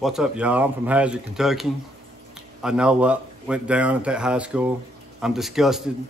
What's up, y'all? I'm from Hazard, Kentucky. I know what went down at that high school. I'm disgusted.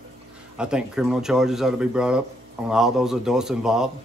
I think criminal charges ought to be brought up on all those adults involved.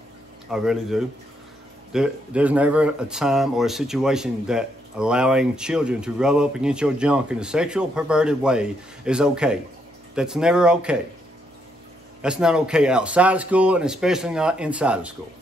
I really do. There, there's never a time or a situation that allowing children to rub up against your junk in a sexual perverted way is okay. That's never okay. That's not okay outside of school and especially not inside of school.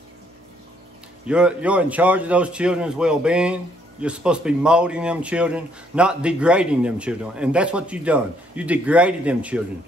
You're, you're in charge of those children's well-being. You're supposed to be molding them children, not degrading them children. And that's what you've done. You degraded them children.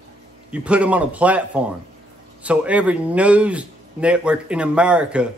You put them on a platform. So every news network in America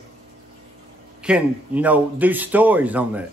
can, you know, do stories on that.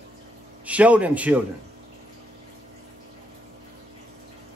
Show them children.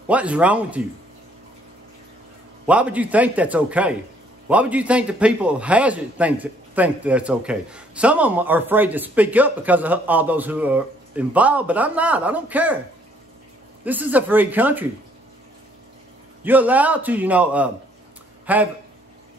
What is wrong with you? Why would you think that's okay? Why would you think the people of Hazard think think that's okay? Some of them are afraid to speak up because of all those who are involved, but I'm not. I don't care. This is a free country. You're allowed to, you know, uh, have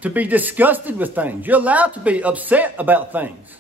to be disgusted with things. You're allowed to be upset about things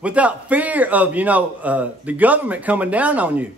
without fear of, you know, uh, the government coming down on you.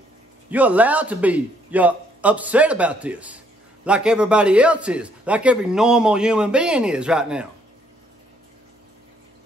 You're allowed to be you're upset about this like everybody else is, like every normal human being is right now.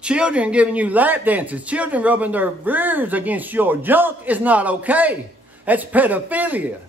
Children giving you lap dances, children rubbing their rears against your junk is not okay. That's pedophilia.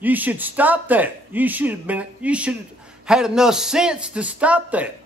You should stop that. You should have been you should have had enough sense to stop that.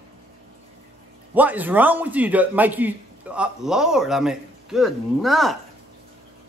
What is wrong with you to make you uh, Lord, I mean, good night.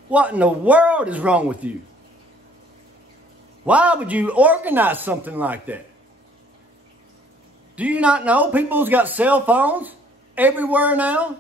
What in the world is wrong with you? Why would you organize something like that? Do you not know people's got cell phones everywhere now?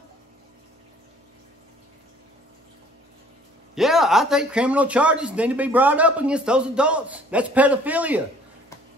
Yeah, I think criminal charges need to be brought up against those adults. That's pedophilia.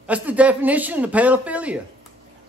That's the definition of pedophilia.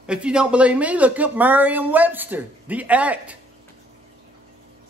If you don't believe me, look up Merriam-Webster, the act.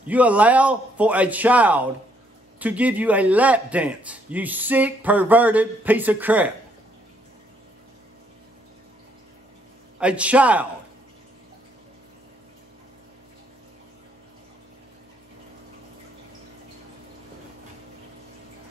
You allow for a child to give you a lap dance, you sick, perverted piece of crap. A child.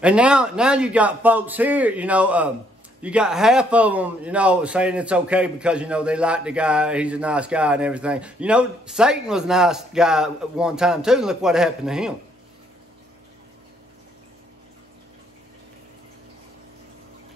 And now, now you got folks here, you know, um, you got half of them, you know, saying it's okay because, you know, they like the guy, he's a nice guy and everything. You know, Satan was a nice guy one time too, look what happened to him.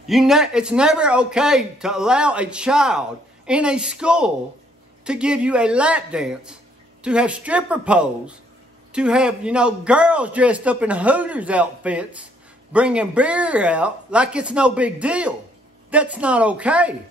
You ne- it's never okay to allow a child in a school to give you a lap dance, to have stripper poles, to have, you know, girls dressed up in Hooters outfits, bringing beer out like it's no big deal. That's not okay.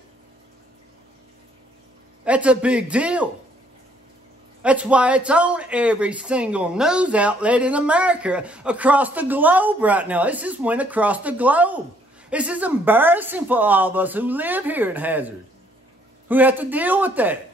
That's a big deal. That's why it's on every single news outlet in America across the globe right now. This just went across the globe. This is embarrassing for all of us who live here in Hazard, who have to deal with that.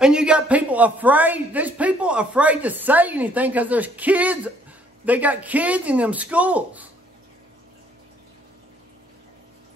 And you got people afraid. There's people afraid to say anything because there's kids. They got kids in them schools.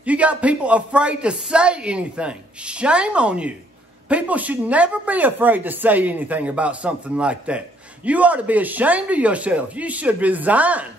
You got people afraid to say anything. Shame on you. People should never be afraid to say anything about something like that. You ought to be ashamed of yourself. You should resign.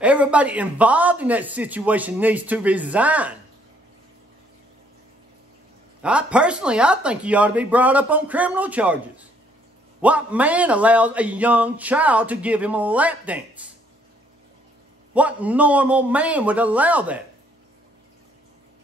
Everybody involved in that situation needs to resign. I personally, I think you ought to be brought up on criminal charges. What man allows a young child to give him a lap dance? What normal man would allow that?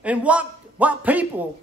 And what what people,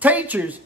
teachers,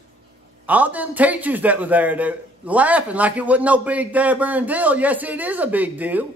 all them teachers that were there, that laughing like it wasn't no big dabbering deal. Yes, it is a big deal.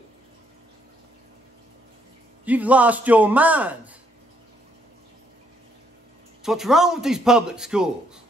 You've lost your minds. So what's wrong with these public schools?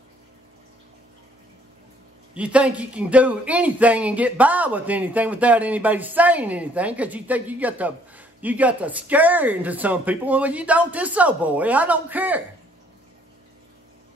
You think you can do anything and get by with anything without anybody saying anything because you think you got the you got the scare into some people. Well, you don't this old boy. I don't care.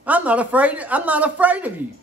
I'm not afraid. I'm not afraid of you.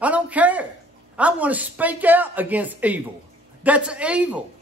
I don't care. I'm going to speak out against evil. That's evil.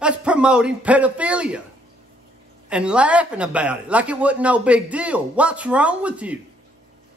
That's promoting pedophilia and laughing about it like it wasn't no big deal. What's wrong with you?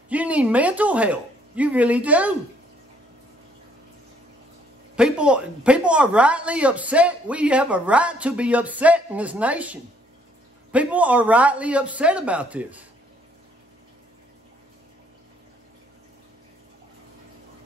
You need mental help. You really do. People, people are rightly upset. We have a right to be upset in this nation. People are rightly upset about this.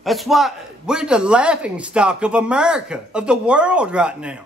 That's why we're the laughing stock of America, of the world right now.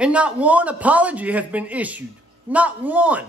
And not one apology has been issued. Not one.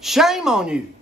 Shame on you.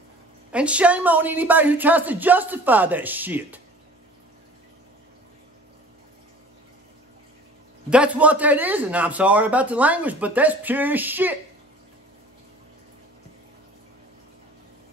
And shame on anybody who tries to justify that shit. That's what that is, and I'm sorry about the language, but that's pure shit.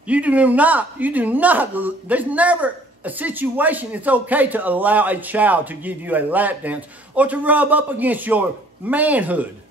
You do not, you do not, there's never a situation it's okay to allow a child to give you a lap dance or to rub up against your manhood.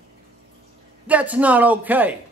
That's not okay.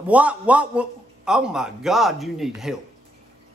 What, what, what, oh my God, you need help.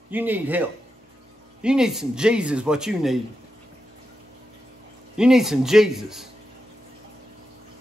You need help. You need some Jesus, what you need. You need some Jesus.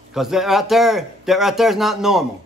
Because that right there, that right there is not normal.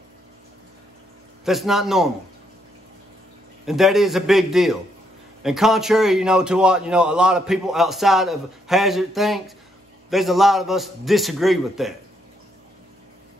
That's not normal. And that is a big deal. And contrary, you know, to what, you know, a lot of people outside of Hazard thinks, there's a lot of us disagree with that.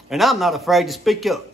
And I'm not afraid to speak up.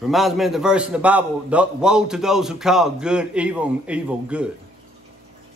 Reminds me of the verse in the Bible, woe to those who call good evil and evil good.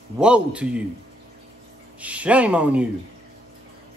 Woe to you. Shame on you.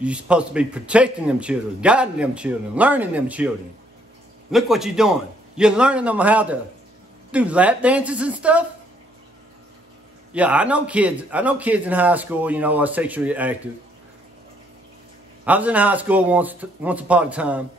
You're supposed to be protecting them children, guiding them children, learning them children. Look what you're doing. You're learning them how to do lap dances and stuff. Yeah, I know kids. I know kids in high school, you know, are sexually active. I was in high school once, once upon a time.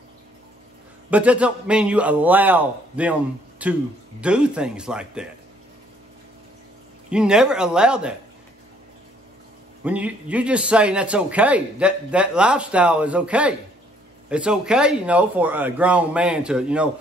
But that don't mean you allow them to do things like that. You never allow that. When you, you're just saying that's okay. That, that lifestyle is okay. It's okay, you know, for a grown man to, you know,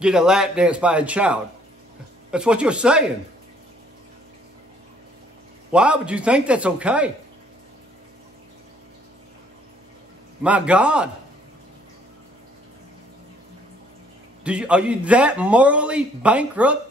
get a lap dance by a child. That's what you're saying. Why would you think that's okay? My God. Do you, are you that morally bankrupt?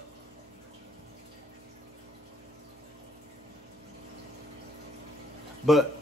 But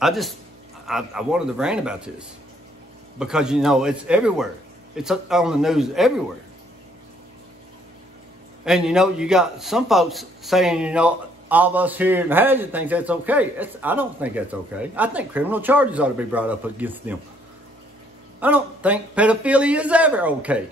I just, I, I wanted to rant about this because, you know, it's everywhere. It's on the news everywhere. And, you know, you got some folks saying, you know, all of us here in Hazard thinks that's okay. It's, I don't think that's okay. I think criminal charges ought to be brought up against them. I don't think pedophilia is ever okay.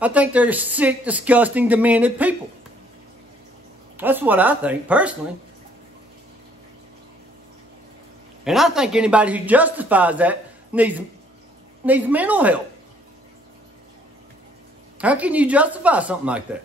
I think they're sick, disgusting, demented people. That's what I think, personally. And I think anybody who justifies that needs, needs mental help. How can you justify something like that?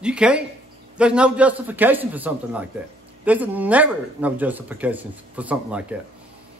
You can't. There's no justification for something like that. There's never no justification for something like that.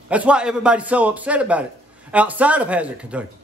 That's why everybody's so upset about it outside of Hazard, Kentucky.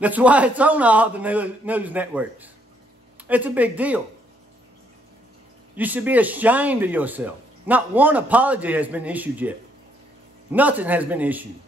That's why it's on all the news networks. It's a big deal. You should be ashamed of yourself. Not one apology has been issued yet. Nothing has been issued.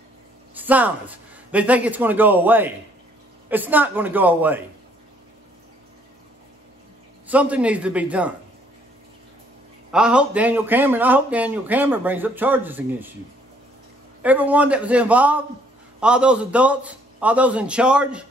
Silence. They think it's going to go away. It's not going to go away. Something needs to be done. I hope Daniel Cameron, I hope Daniel Cameron brings up charges against you. Everyone that was involved, all those adults, all those in charge,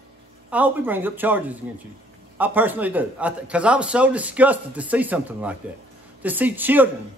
I hope he brings up charges against you. I personally do. Because I, I was so disgusted to see something like that. To see children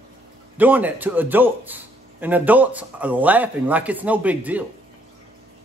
doing that to adults. And adults are laughing like it's no big deal.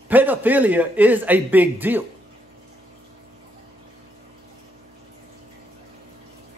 Pedophilia is a big deal.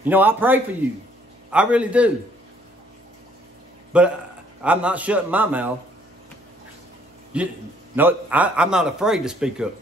You know, I pray for you. I really do. But I'm not shutting my mouth. You, no, I, I'm not afraid to speak up.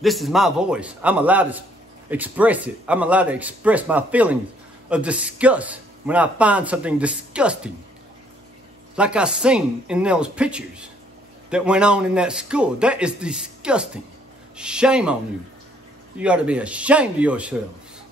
This is my voice. I'm allowed to express it. I'm allowed to express my feelings of disgust when I find something disgusting. Like I seen in those pictures that went on in that school. That is disgusting. Shame on you. You ought to be ashamed of yourselves.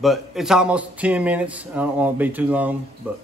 But it's almost 10 minutes. I don't want to be too long, but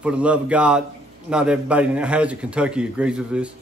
for the love of God, not everybody in Hazard, Kentucky agrees with this.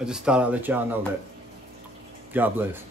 I just thought I'd let y'all know that. God bless.